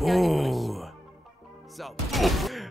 Oh.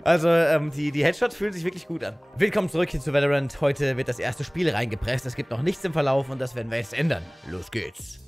Also, ähm, die, die Headshots fühlen sich wirklich gut an. Willkommen zurück hier zu Valorant. Heute wird das erste Spiel reingepresst. Es gibt noch nichts im Verlauf und das werden wir jetzt ändern. Los geht's.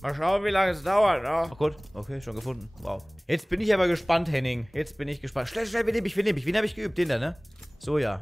Mal schauen, wie lange es dauert, ne? Ach gut, okay, schon gefunden. Wow. Jetzt bin ich aber gespannt, Henning. Jetzt bin ich gespannt. Schnell, schnell, wen nehme ich, wen nehme ich? Wen habe ich geübt? Den da, ne? So, ja.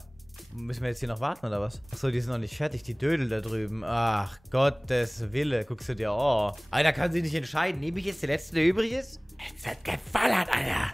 Müssen wir jetzt hier noch warten, oder was? Achso, die sind noch nicht fertig, die Dödel da drüben. Ach, Gottes Wille. Guckst du dir, oh. Einer kann sich nicht entscheiden. Nehme ich jetzt den letzten, der übrig ist? Jetzt hat gefallert, Alter.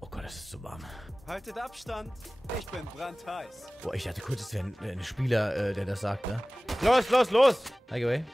Oh Gott, das ist so warm. Haltet Abstand. Ich bin brandheiß. Boah, ich dachte kurz, es wäre ein, ein Spieler, äh, der das sagt, ne? Los, los, los! Highway.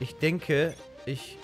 Ich denke, ich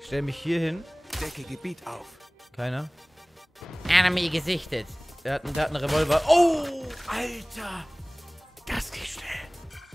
stelle mich hier hin. Decke Gebiet auf. Keiner. Enemy gesichtet. Der hat, einen- der hat einen Revolver. Oh, Alter! Das geht schnell.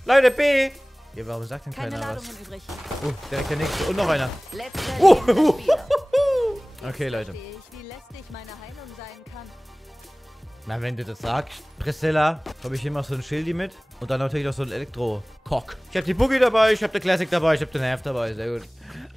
Leute, B! Ja, warum sagt denn Keine keiner was? Ladungen übrig. Oh, direkt der nächste. Und noch einer. Spieler. Okay, Leute. Na, wenn du das sagst, Priscilla, habe ich immer so ein Schildi mit. Und dann natürlich noch so ein Elektro-Cock. Ich habe die Boogie dabei, ich habe den Classic dabei, ich habe den Half dabei. Sehr gut.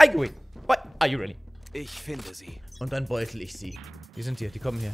I go in. What? Are you ready? Ich finde sie. Und dann beutel ich sie. Die sind hier, die kommen hier.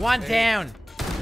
One down.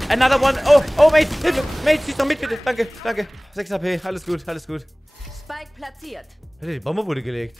Another one. Oh, oh, Mate, Hilfe. Mate, schieß doch mit, bitte. Danke, danke. 6 AP, alles gut, alles gut. Spike platziert. Die Bombe wurde gelegt.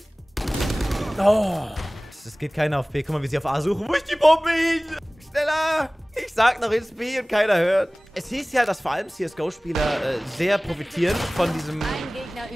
Oh. Es geht keiner auf B. Guck mal, wie sie auf A suchen. Wo ist die Bombe hin? Schneller! Ich sag noch ins B und keiner hört. Es hieß ja, dass vor allem CSGO-Spieler äh, sehr profitieren von diesem...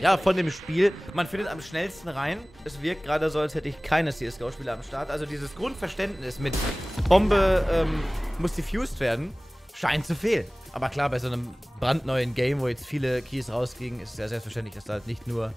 Ja, von dem Spiel. Man findet am schnellsten rein. Es wirkt gerade so, als hätte ich keine CSGO-Spieler am Start. Also dieses Grundverständnis mit Bombe ähm, muss diffused werden, scheint zu fehlen. Aber klar, bei so einem brandneuen Game, wo jetzt viele Keys rausgingen, ist es ja selbstverständlich, dass da halt nicht nur.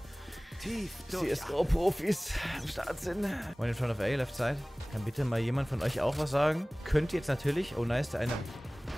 CSGO-Profis am Start sind. One in front of A, left side. Kann bitte mal jemand von euch auch was sagen? Könnt ihr jetzt natürlich... Oh, nice, der eine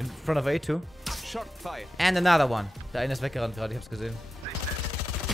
in front of A, too. And another one. Der eine ist weggerannt gerade, ich hab's gesehen.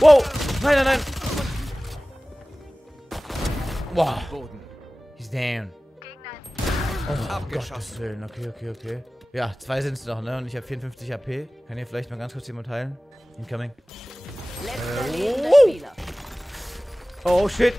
Wow! Nein, nein, nein! Wow, he's down. Oh, Abgeschossen. Gottes Willen. Okay, okay, okay. Ja, zwei sind's noch, ne? Und ich habe 54 AP. Kann hier vielleicht mal ganz kurz jemand heilen? Incoming. Letzter oh. Spieler. Oh, shit.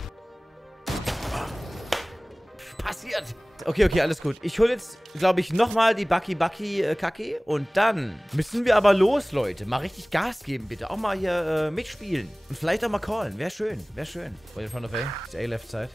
Passiert. Okay, okay, alles gut. Ich hole jetzt, glaube ich, nochmal die Bucky Bucky äh, Kaki. Und dann müssen wir aber los, Leute. Mal richtig Gas geben, bitte. Auch mal hier äh, mitspielen. Und vielleicht auch mal callen. Wäre schön, wäre schön. Wait in front of A. Ist A left side.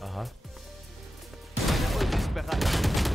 Aha. Ult ist bereit.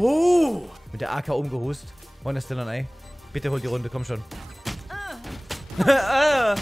Oh! Mit der AK umgehust. Is still on A. Bitte hol die Runde, komm schon.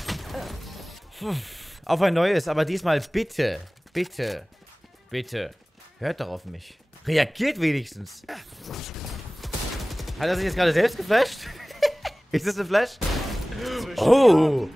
Auf ein neues, aber diesmal bitte, bitte, bitte. Hört doch auf mich. Reagiert wenigstens. Hat er sich jetzt gerade selbst geflasht? ist das ein Flash? Oh,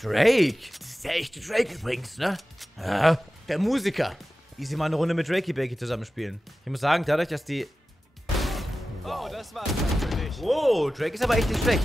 Drake. Das ist der echte Drake übrigens, ne? Ja, der Musiker. Easy mal eine Runde mit Drakey Bakey zusammenspielen. Ich muss sagen, dadurch, dass die... Oh, dich. Oh, Drake ist aber echt nicht schlecht.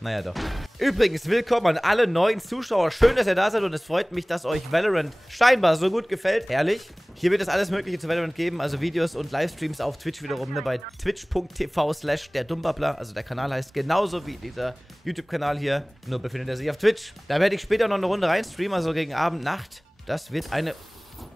Naja, doch. Übrigens, willkommen an alle neuen Zuschauer. Schön, dass ihr da seid und es freut mich, dass euch Valorant scheinbar so gut gefällt. Herrlich. Hier wird es alles Mögliche zu Valorant geben, also Videos und Livestreams auf Twitch wiederum, ne, bei twitch.tv slash der Dummbabbler. Also der Kanal heißt genauso wie dieser YouTube-Kanal hier, nur befindet er sich auf Twitch. Da werde ich später noch eine Runde reinstreamen, also gegen Abend, Nacht. Das wird eine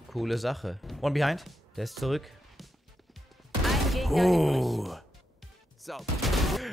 coole Sache. One behind. Der ist zurück. Gegner Oh.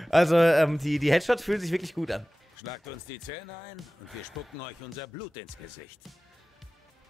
Also, ähm, die, die Headshots fühlen sich wirklich gut an. Schlagt uns die Zähne ein und wir spucken euch unser Blut ins Gesicht.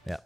Ja.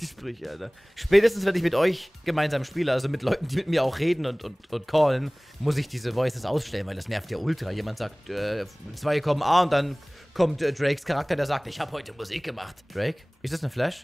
Die Sprüche, Alter. Spätestens, wenn ich mit euch gemeinsam spiele, also mit Leuten, die mit mir auch reden und, und, und callen, muss ich diese Voices ausstellen, weil das nervt ja ultra. Jemand sagt, äh, zwei kommen A und dann kommt äh, Drakes Charakter, der sagt, ich habe heute Musik gemacht. Drake? Ist das eine Flash?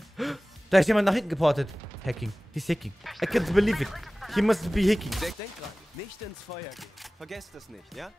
Da ist jemand nach hinten geportet. Hacking. He's hacking. I can't believe it. He must be hacking. Denk, denk dran. Nicht ins Feuer gehen. Vergesst es nicht, ja?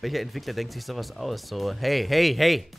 Welcher Entwickler denkt sich sowas aus? So, hey, hey, hey.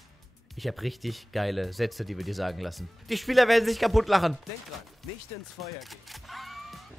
Ich habe richtig geile Sätze, die wir dir sagen lassen. Die Spieler werden sich kaputt lachen. Denk dran. Nicht ins Feuer gehen.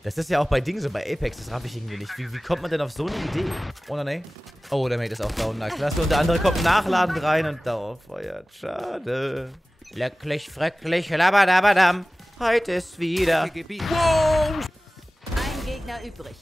Das ist ja auch bei Dingen so, bei Apex, das raff ich irgendwie nicht. Wie, wie kommt man denn auf so eine Idee? Oh nein, nee. Oh, der Mate ist auch down. Na klasse. Und der andere kommt nachladend rein und dauerfeuert. Schade. Lecklich, frecklich, labadabadam. Heute ist wieder. Gebiet. Ein Gegner übrig.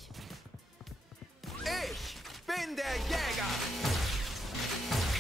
Ich bin der Jäger.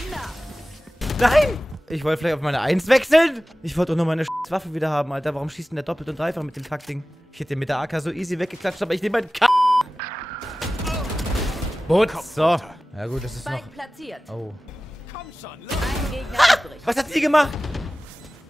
Knapp. Nein! Ich wollte vielleicht auf meine Eins wechseln. Ich wollte doch nur meine Sch- Waffe wieder haben, Alter. Warum schießt denn der doppelt und dreifach mit dem Kackding? Ich hätte den mit der AK so easy weggeklatscht, aber ich nehme meinen K. Putz, so. Ja gut, das ist noch... Oh. Komm schon, los. Ein Gegner übrig. Was hat sie gemacht?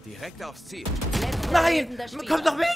Direkt aufs Ziel. Nein! lebender Spieler. Komm doch mit!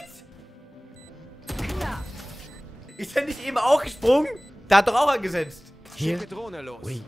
Ist er nicht eben auch gesprungen? Da hat doch auch angesetzt. Hier. Drohne los. Ui.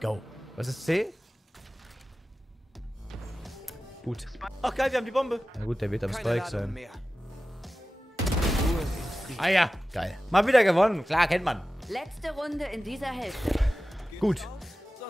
Go. Was ist C? Gut. Ach geil, wir haben die Bombe. Na gut, der wird am Keine Spike Ladung sein. mehr. Ah ja. Geil. Mal wieder gewonnen. Klar, kennt man. Letzte Runde in dieser Hälfte. Gut.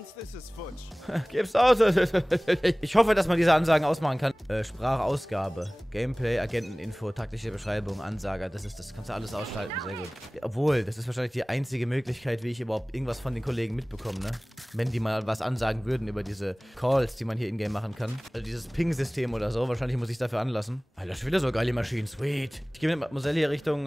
Gib's aus. Ich hoffe, dass man diese Ansagen ausmachen kann. Äh, Sprachausgabe, Gameplay, Agenteninfo, taktische Beschreibung, Ansager. Das ist, das kannst du alles ausschalten. Sehr gut. Obwohl, das ist wahrscheinlich die einzige Möglichkeit, wie ich überhaupt irgendwas von den Kollegen mitbekomme, ne? Wenn die mal was ansagen würden über diese Calls, die man hier in-game machen kann. Also dieses Ping-System oder so. Wahrscheinlich muss ich dafür anlassen. Alter, schon wieder so geile Maschinen. Sweet. Ich gehe mit Mademoiselle hier Richtung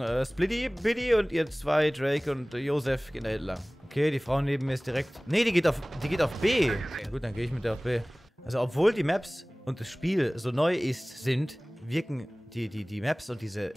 äh, Splitty, Biddy und ihr zwei, Drake und äh, Josef, gehen da hinten lang. Okay, die Frau neben mir ist direkt... Nee, die geht auf, die geht auf B. Ja, gut, dann gehe ich mit der auf B. Also, obwohl die Maps und das Spiel so neu ist, sind, wirken die, die, die Maps und diese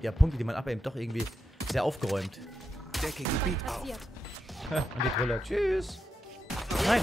ja, Punkte, die man abhängt, doch irgendwie sehr aufgeräumt. Decke Gebiet auf. Und die Brille. Tschüss. Nein.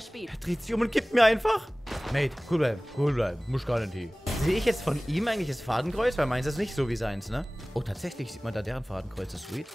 Spieler. Dreht sich um und gibt mir einfach. Mate, cool bleiben. Cool bleiben. Muss gar nicht hier. Sehe ich jetzt von ihm eigentlich das Fadenkreuz? Weil meins ist nicht so wie seins, ne? Oh, tatsächlich sieht man da deren Fadenkreuz. Das ist sweet.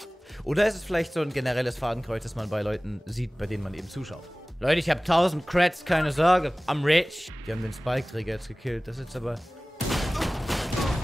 Oder ist es vielleicht so ein generelles Fadenkreuz, das man bei Leuten sieht, bei denen man eben zuschaut? Leute, ich habe 1000 Crats, keine Sorge. I'm rich. Die haben den Spike-Träger jetzt gekillt. Das ist jetzt aber...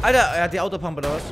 Alter, er hat die Autopump oder was?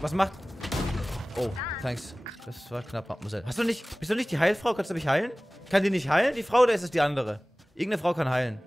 Was macht... Oh, thanks. Das war knapp, Mademoiselle. Hast du nicht... Bist du nicht die Heilfrau? Kannst du mich heilen? Kann die nicht heilen? Die Frau oder ist es die andere? Irgendeine Frau kann heilen.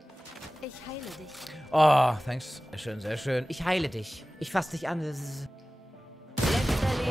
Ich heile dich. Oh, thanks. Sehr schön, sehr schön. Ich heile dich. Ich fass dich an.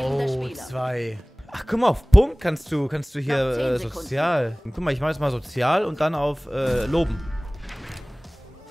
Oh, zwei. Ach, guck mal, auf Punkt kannst du, kannst du hier äh, Sekunden. sozial. Guck mal, ich mache jetzt mal sozial und dann auf äh, loben.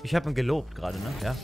Ich habe ihn gelobt gerade, ne? Ja.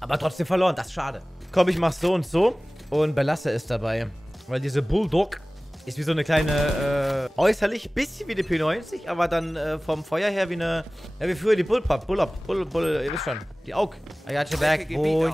Aber trotzdem verloren, das ist schade. Komm, ich mach's so und so und belasse es dabei. Weil diese Bulldog ist wie so eine kleine, äh, äußerlich bisschen wie die P90, aber dann äh, vom Feuer her wie eine, ja, wie früher die Bullpup, Bullop, Bull, Bull, ihr wisst schon, die Aug. I got your back, boy.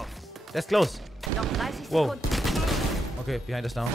That's close. Noch 30 Wow. Sekunden. Okay, behind us now.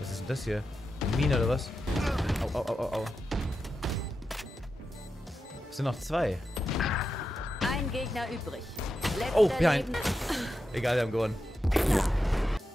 Was ist denn das hier? Eine Mine oder was? Au, au, au, au, au. Es sind noch zwei. Ein Gegner übrig. Letzter Oh, behind. Egal, wir haben gewonnen.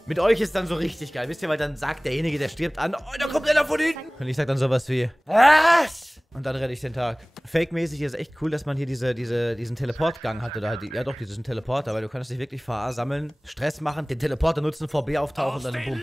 Mit euch ist dann so richtig geil. Wisst ihr, weil dann sagt derjenige, der stirbt an, oh, da kommt einer von hinten. Und ich sag dann sowas wie, was? Und dann rette ich den Tag. Fake-mäßig ist echt cool, dass man hier diese, diese, diesen Teleportgang hat. Oder halt, die, ja doch, diesen Teleporter, weil du kannst dich wirklich vor A sammeln, Stress machen, den Teleporter nutzen, vor B auftauchen und dann boom.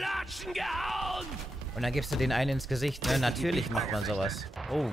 Und dann gibst du den einen ins Gesicht, ne? Natürlich macht man sowas. Oh,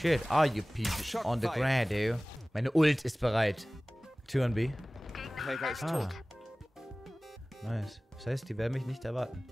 shit. Are you people on the ground, dude? Meine Ult ist bereit. Tür und B. Ah. Nice. Das heißt, die werden mich nicht erwarten.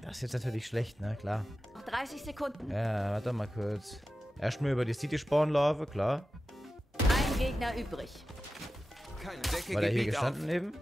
Das ist jetzt natürlich schlecht, ne? Klar. Noch 30 Sekunden. Ja, warte mal kurz. Erstmal über die City Spawn Larve, klar. Ein Gegner übrig. Keine Decke War der hier Gebiet auf. gestanden eben?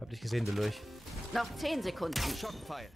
Hab dich gesehen, du Lurch. Noch 10 Sekunden. Schockpfeil.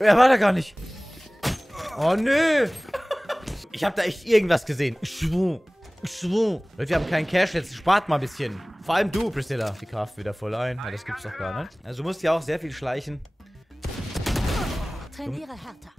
Er war da gar nicht. Oh, nö. Ich hab da echt irgendwas gesehen. Ich schwur. Leute, wir haben keinen Cash jetzt. Spart mal ein bisschen. Vor allem du, Priscilla. Die Kraft wieder voll ein. Ja, das gibt's doch gar nicht. Also du musst ja auch sehr viel schleichen. Trainiere härter.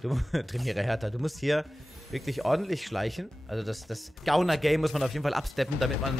Du trainiere härter. Du musst hier wirklich ordentlich schleichen. Also das, das Gauner-Game muss man auf jeden Fall absteppen, damit man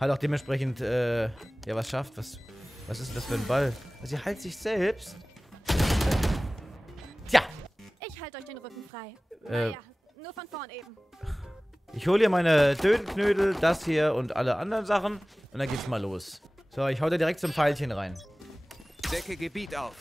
halt auch dementsprechend, äh, ja, was schafft. Was, was ist denn das für ein Ball? Also sie heilt sich selbst. Tja, Ich halte euch den Rücken frei. Äh. Naja, nur von vorn eben. Ich hole hier meine Dödenknödel, das hier und alle anderen Sachen. Und dann geht's mal los. So, ich hau da direkt zum Pfeilchen rein. Decke Gebiet auf.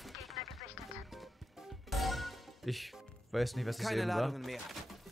Ich weiß nicht, was das Keine eben war. Mehr.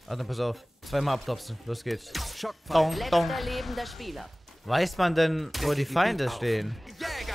Also pass auf. Zweimal abtopsen. Los geht's. Dong, dong. Letzter lebender Spieler. Weiß man denn, wo die Feinde stehen? Jäger.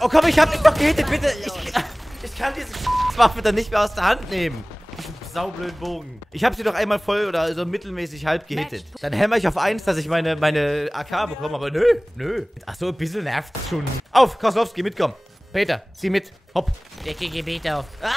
Oh komm, ich hab dich doch gehittet, bitte. Ich, ich kann diese Waffe dann nicht mehr aus der Hand nehmen. Diesen saublöden Bogen. Ich hab sie doch einmal voll oder so mittelmäßig halb gehittet. Dann hämmer ich auf eins, dass ich meine, meine AK bekomme, aber nö, nö. Ach so, ein bisschen nervt's schon. Auf, Koslowski, mitkommen. Peter, zieh mit. Hopp. Decke Gebiet auf. Ah!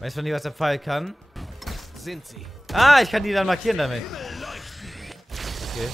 Weißt du nicht, was der Pfeil kann? Sind sie. Ah, ich kann die dann markieren damit. Okay.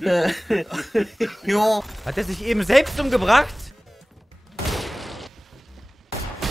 Jo. Hat er sich eben selbst umgebracht?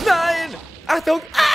Nein! Achtung! Ah!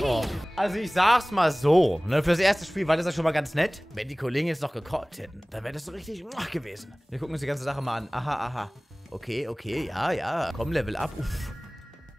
Oh. Also ich sag's mal so, ne, fürs erste Spiel war das ja schon mal ganz nett. Wenn die Kollegen jetzt noch gecallt hätten, dann wäre das so richtig muah gewesen. Wir gucken uns die ganze Sache mal an. Aha, aha. Okay, okay, ja, ja. Komm, Level up. Uff.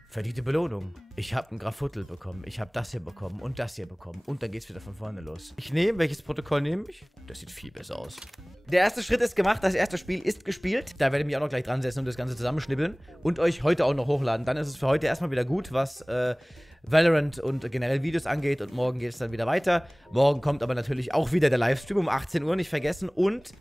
Verdiente Belohnung. Ich habe ein Grafuttel bekommen. Ich habe das hier bekommen und das hier bekommen. Und dann geht's wieder von vorne los. Ich nehme, welches Protokoll nehme ich? Das sieht viel besser aus. Der erste Schritt ist gemacht. Das erste Spiel ist gespielt. Da werde ich mich auch noch gleich dran setzen und das Ganze zusammenschnibbeln. Und euch heute auch noch hochladen. Dann ist es für heute erstmal wieder gut, was äh, Valorant und generell Videos angeht. Und morgen geht es dann wieder weiter. Morgen kommt aber natürlich auch wieder der Livestream um 18 Uhr, nicht vergessen. Und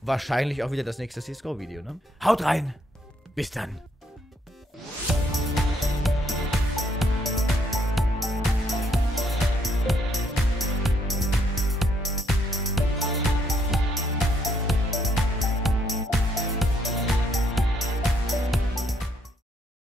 wahrscheinlich auch wieder das nächste CSGO-Video, ne? Haut rein! Bis dann!